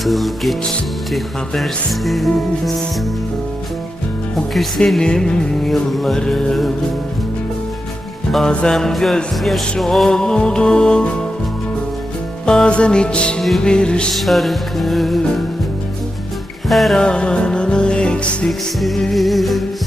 Nasıl geçti habersiz O güzelim yıllarım Bazen gözyaşı oldu Bazen içli bir şarkı. Her anını eksiksiz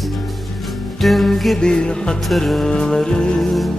Dün gibi hatırlarım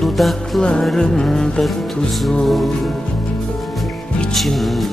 Dudaklarımda tuzu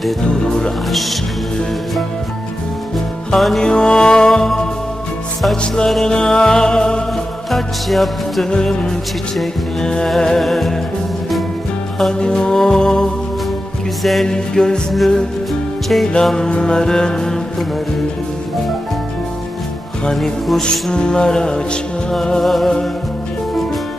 içimde durur aşkı? Hani o saçlarına taç yaptım çiçekler? Hani o güzel gözlü ceylanların pınarı? Hani kuşlar açar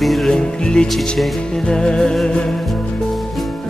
bir renkli çiçekler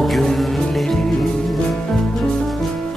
o günleri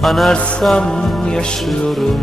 Anarsam yaşıyorum.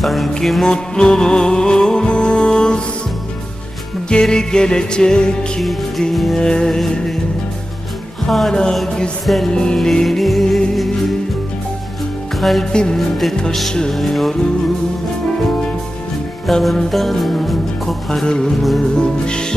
Sanki mutluluğumuz Geri gelecek diye Hala güzelliğini Kalbimde taşıyorum. Dalından koparılmış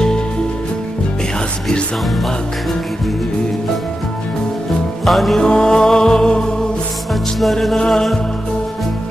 Beyaz bir zambak Hani o saçlarına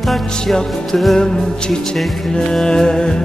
taç yaptım çiçekler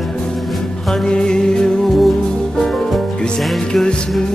Hani o güzel gözlü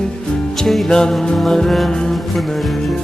ceylanların pınarı.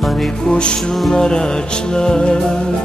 Hani kuşlar ağaçlar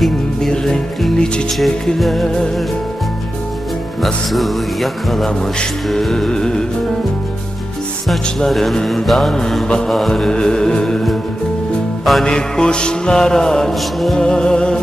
bin bir renkli çiçekler. Nasıl yakalamıştı saçlarından baharı. Hani kuşlar ağaçlar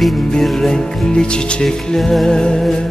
bin bir renkli çiçekler.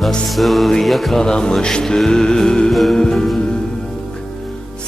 Nasıl yakalamıştık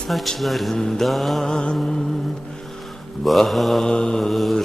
saçlarından baharı